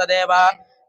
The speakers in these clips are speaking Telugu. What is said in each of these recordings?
तदेव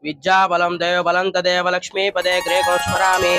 विद्याबलं देवबलं तदेव लक्ष्मीपदे ग्रे स्मरामि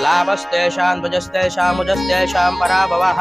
लाभस्तेषां ध्वजस्तेषामुजस्तेषां पराभवः।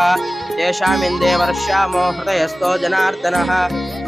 तेषामिन्दे वर्ष्यामो हृदयस्थो जनार्दनः।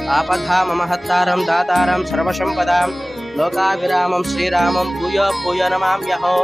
आपधा महत्तारं दातारं सर्वसम्पदां। लोकाभिरामं श्रीरामं भूय भूय नमाम्यहो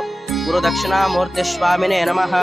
गुरुदक्षिणामूर्तिस्वामिने नमः।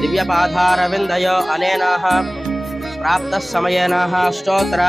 दिव्यपाधारविन्दय अनेनाः। ప్రాప్త సమయేన స్తోత్ర.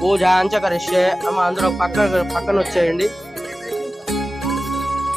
పూజాంచ కరిష్యే. అమ్మ అందరూ పక్క పక్కన వచ్చేయండి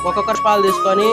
ఒక్కొక్క పుష్పాలు తీసుకొని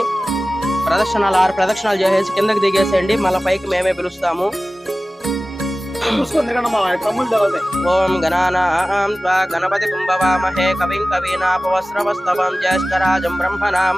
ప్రదక్షిణాలు ఆరు ప్రదక్షిణాలు చేసేసి కిందకి దిగేసేయండి. మళ్ళీ పైకి మేమే పిలుస్తాము. ఓం గణానాం త్వా గణపతి కుంభవామహే కవిం కవీనాపవస్రవస్తవం జ్యేష్ఠరాజం బ్రహ్మణాం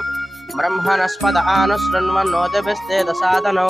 బ్రహ్మణస్పద ఆనుశృణ్వన్నోదభిస్తే దసాదనో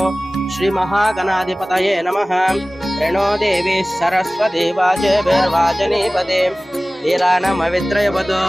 శ్రీ మహాగణాధిపతయే నమః. ప్రణో దేవి సరస్వతి వాజేభిర్వాజనీపదే లీలానమవిద్రయవదో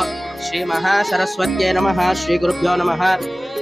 శ్రీ మహాసరస్వత్యై నమః శ్రీ గురుభ్యో నమః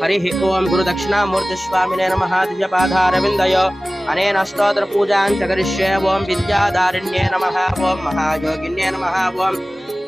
హరి ఓం గురు దక్షిణామూర్తి స్వామినే నమః దివ్యపాదారవిందయో అనేన స్తోత్ర పూజాం చ కరిష్యే ఓం విద్యాదారిణ్యే నమః ఓం మహాయోగిన్యే నమః ఓం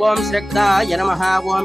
ఓం శ్రద్ధాయ నమః ఓం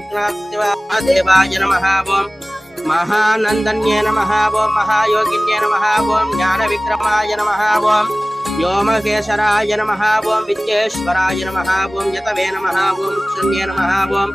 దేవాయ నమః ఓం మహానందన్యే నమః ఓం మహాయోగిన్యే నమః ఓం జ్ఞాన విక్రమాయ నమః ఓం వ్యోమకేశరాయ నమః ఓం విద్యేశ్వరాయ నమః ఓం యతవే నమః ఓం శూన్యే నమః ఓం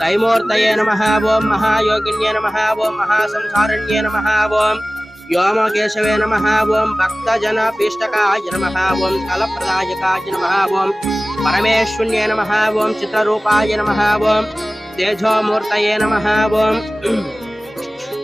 తైమూర్తయే నమః ఓం మహాయోగిన్యే నమః ఓం మహాసంసారణ్యే నమః ఓం వ్యోమకేశవే నమః ఓం భక్తజన పీష్టకాయ నమః ఓం కలప్రదాయకాయ నమః ఓం పరమేశ్వన్యే నమః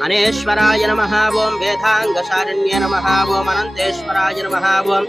అనేశ్వరాయ నమ ఓం వేదాంగశారణ్య నమ ఓం అనంతేశ్వరాయ నమ ఓం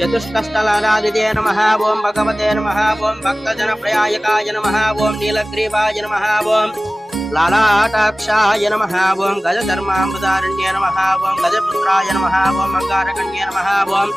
చతుష్కష్టలరాదిదే నమ ఓం భగవతే నమ ఓం భక్తజన ప్రయాయకాయ నమ ఓం నీలగ్రీవాయ నమ ఓం లాలాటాక్షాయ నమ ఓం గజధర్మాంబుదారణ్యే నమ ఓం గజపుత్రాయ నమ ఓం అంగారకణ్య నమ ఓం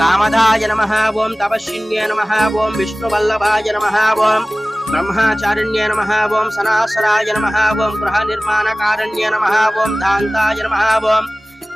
కామదాయ నమ ఓం తపస్విన్యే నమ ఓం విష్ణువల్లభాయ నమ ఓం బ్రహ్మచారిణ్యే నమ ఓం సనాసరాయ నమ ఓం గృహ నిర్మాణకారణ్యే నమ ఓం దాంతాయ నమ ఓం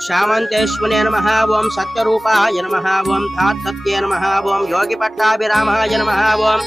శామంతేశ్వనే నమ ఓం సత్యరూపాయ నమ ఓం ధాత్తత్యే నమ ఓం యోగి పట్టాభిరామాయ నమ ఓం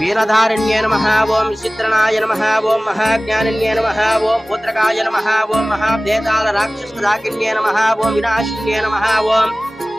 వీరధారణ్యే నమ ఓం విచిత్రణాయ నమ ఓం మహాజ్ఞానిన్యే నమ ఓం పుత్రకాయ నమ ఓం మహాభేదాల రాక్షస రాక్షసరాకిన్యే నమ ఓం వినాశిన్యే నమ ఓం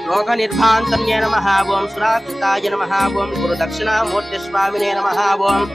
लोकनिर्भान्तन्ये नमः। ॐ सुराकृताय नमः। ॐ गुरुदक्षिणामूर्तिस्वामिने नमः। ॐ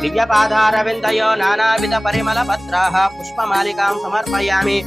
दिव्यपादारविन्दयो नानाविधपरिमलपत्राः। पुष्पमालिकां समर्पयामि।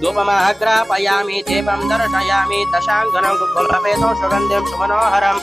धूपमाग्रापयामि। दीपं दर्शयामि। दशाङ्गनं कुलपेदं सुगन्धिं सुमनोहरम्।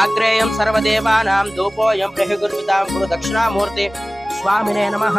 आग्रेयं सर्वदेवानां धूपोऽयं प्रहिगुर्वितां गुरुदक्षिणामूर्ति स्वामिने नमः।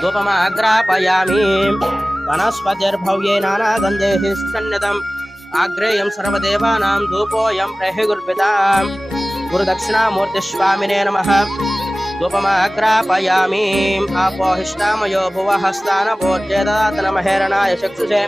धूपमाग्रापयामि। वनस्पतिर्भव्ये नानागन्धेः सुसन्नतम् आग्रेयं सर्वदेवानां धूपोऽयं नम धूपमग्रापयामी गुरुदक्षिणामूर्तिस्वामिने भुव धूपमाग्रापयामि भोजेदात नम हेरणा चक्षुषे।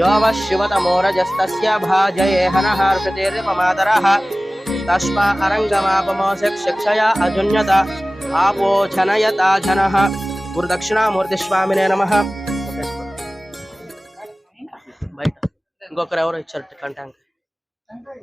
यो वः शिवतमोरजस्तस्य भाजये हन हर्षतिर्ममादरः तस्मा अरङ्गमापमोषक् शिक्षया अजुन्यत। आपो झनयता झन गुरुदक्षिणामूर्ति स्वामी नमः बैठ ఇంకొకరు ఎవరు ఇచ్చారు కంటాంక్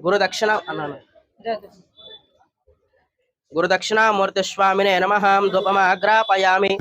గురుదక్షిణ అన్నాను గురుదక్షిణామూర్తి స్వామినే నమ ధూపమాగ్రాపయామి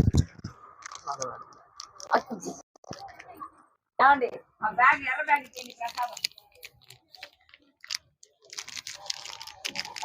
ఏమండి ఆ బ్యాగ్ ఎర్ర బ్యాగ్ ఇచ్చేయండి ప్రసాదం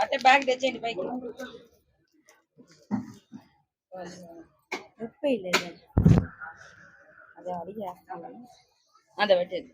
అంటే బ్యాగ్ తెచ్చేయండి పైకి ఉప్పు లేదు అదే అడిగి వేస్తాను అదే పెట్టేది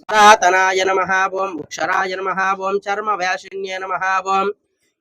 సనాతనాయ నమ ఓం అక్షరాయ నమ ఓం చర్మ వ్యాసిన్య నమ ఓం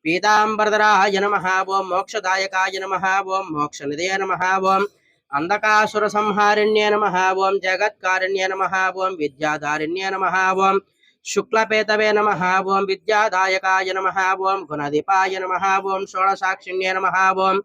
పీతాంబరధరాయ నమ ఓం మోక్షదాయకాయ నమ ఓం మోక్షనిధయ నమ ఓం అంధకాసుర సంహారిణ్య నమ ఓం జగత్కారిణ్యే నమ ఓం విద్యాధారిణ్య నమ ఓం శుక్లపేతవే నమ ఓం విద్యాదాయకాయ నమ ఓం గుణదీపాయ నమ ఓం షోడసాక్షిణ్య నమ ఓం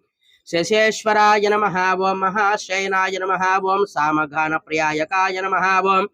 శశేశ్వరాయ నమ ఓం మహాశయనాయ నమ ఓం సామగాన ప్రియాయకాయ నమ ఓం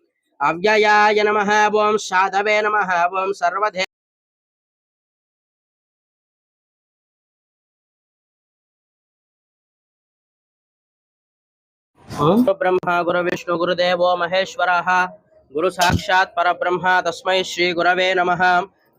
अव्ययाय नम ओं साधवे नम ओं सर्वधे हाँ? ब्रह्म गुरुविष्णु गुरुदेवो महेश्वरः। गुरुसाक्षात् परब्रह्म श्री गुरव नम।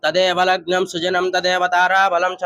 तदेव लग्नं सुजनं तदेव चंद्र चन्द्रबलम्